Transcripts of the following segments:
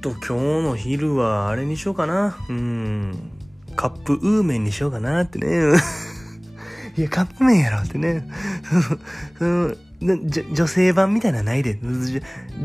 と今日の昼はあれにしようかな。うん。カップウーメンにしようかなってね。いや、カップ麺やろってね。女性版みたいなないで。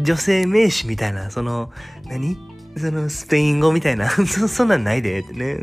女性名詞みたいな、その、何？その、スペイン語みたいな。そ、そんなんないでってね。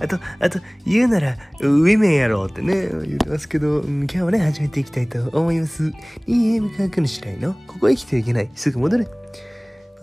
あと、あと、言うなら、ウィメンやろってね、言ってますけど、今日はね、始めていきたいと思います。いいえ、科学の次第の、ここへ来てはいけない。すぐ戻れ。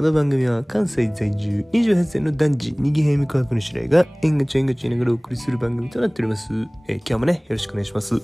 この番組は関西在住28歳の男児、にぎへみ科学の次第が、えんがちゃえんがちゃいながらお送りする番組となっております。えー今日もね、よろしくお願いします。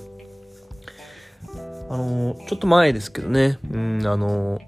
あのーちょっと前ですけどね、うん、あのー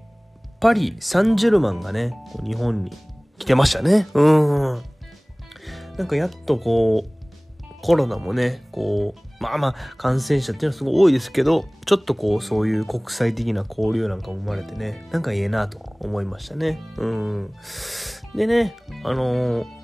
パリ・サンジェルマンがね、日本に来てましたね。うん。なんかやっとこう、コロナもね、こう、まあまあ、感染者っていうのはすごい多いですけど、ちょっとこう、そういう国際的な交流なんかも生まれてね、なんかいいなと思いましたね。うん。でね、あのー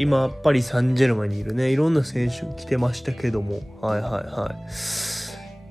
今、パリ・サンジェルマにいるね、いろんな選手来てましたけども、はいはいはい。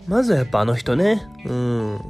まずはやっぱあの人ね、うん。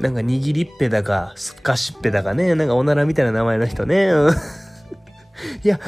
なんか握りっぺだか、すっかしっぺだかね、なんかおならみたいな名前の人ね。うんいや、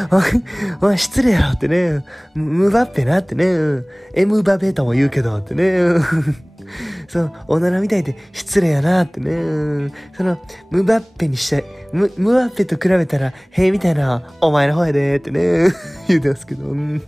お前失礼やろってね。ムバッペなってね。エムバペとも言うけどってね。そう、おならみたいで失礼やなってね。その、ムバッペにしたい。ム、ムバッペと比べたら、へえみたいな、お前の方やでってね。言うてますけど。うん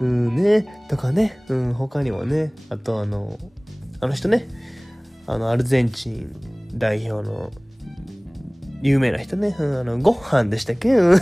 うんね、とかね、うん、他にもね、あとあの、あの人ね、あの、アルゼンチン代表の有名な人ね、うん、あの、ご飯でしたっけ？うん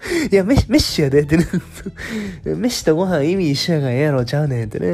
いや、メッシやでってね。メッシとご飯意味一緒やがええやろちゃうねんってね。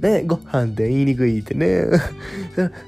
ね、ご飯って言いにくいってね。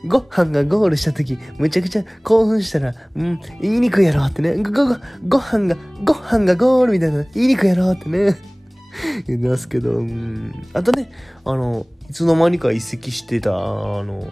ご飯がゴールした時、むちゃくちゃ興奮したら、うん、言いにくいやろってね。ご、ご、ご飯が、ご飯がゴールみたいな、言いにくいやろってね。言ってますけど、うん。あとね、あの、いつの間にか移籍してた、あの、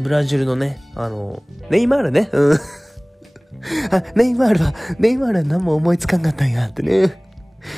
ブラジルのね、あの、ネイマールね。うん。あ、ネイマールは、ネイマールは何も思いつかんかったんやってね。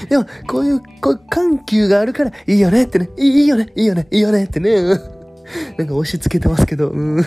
でも、こういう、こう、緩急があるから、いいよねってね。いいよね、いいよね、いいよねってね。なんか押し付けてますけど、うん。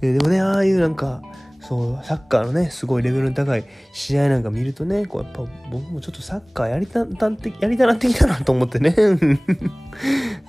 でもね、ああいうなんか、そう、サッカーのね、すごいレベルの高い試合なんか見るとね、こう、やっぱ僕もちょっとサッカーやりた、たんて、やりたなってきたなと思ってね。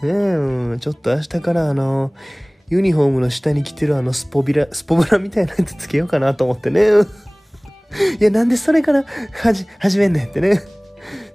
ね、うん、ちょっと明日からあの、ユニフォームの下に着てるあのスポビラ、スポブラみたいなやつつけようかなと思ってね。いや、なんでそれから、始めんねんってね。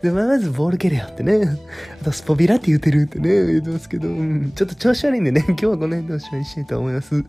で、まずボール蹴れよってね。あとスポビラって言ってるってね、言ってますけど、うん、ちょっと調子悪いんでね、今日はこの辺でおしまいにしたいと思います。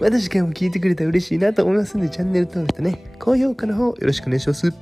また次回も聞いてくれたら嬉しいなと思いますんで、チャンネル登録とね、高評価の方よろしくお願いします。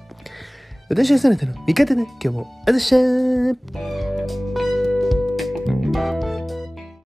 私はそなたの味方で、今日もあざっしゃー